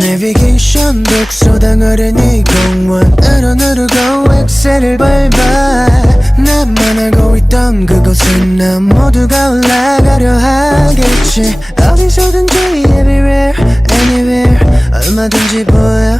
내비게이션 독서당 어린이 공원 으로 누르고 엑셀을 밟아. 나만 알고 있던 그곳은 나 모두가 올라가려 하겠지. 어디서든지 얼마든지 보여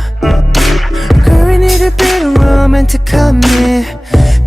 Girl of romantic한 me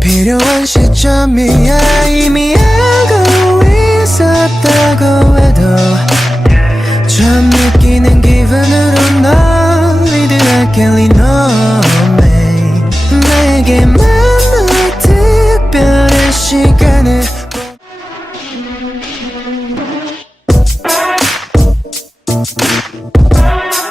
필요한 시점이야 이미 알고 있었다고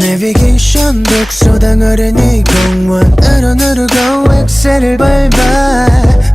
내비게이션 독서당 어린이 공원 으로 누르고 엑셀을 밟아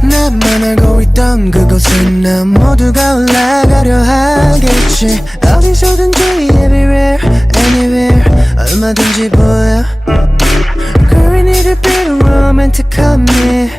나만 알고 있던 그곳은 나 모두가 올라가려 하겠지. 어디서든지 everywhere anywhere. 얼마든지 보여. bit of romantic한 me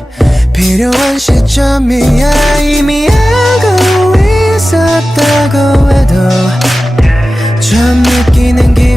필요한 시점이야 이미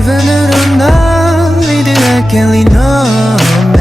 기분으로 널 리드할게 리노메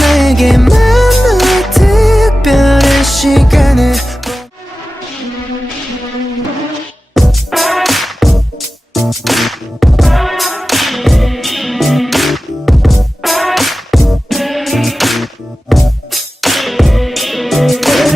내게만 너의 특별한 시간을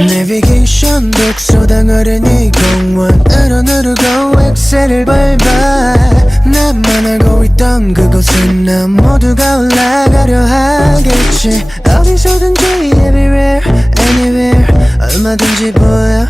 내비게이션 독서당 어린이 공원 으로 누르고 엑셀을 밟아 밤 그곳은 나 모두가 올라가려 하겠지. 어디서든지 everywhere anywhere 얼마든지 보여.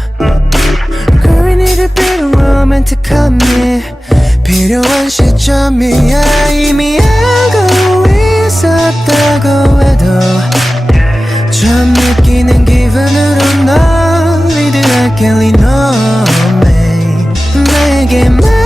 그리 니를 빌어 로맨틱한 미 필요한 시점이야. 이미 알고 있었다고 해도 처음 느끼는 기분으로 널 리드할 게 리노메 내게만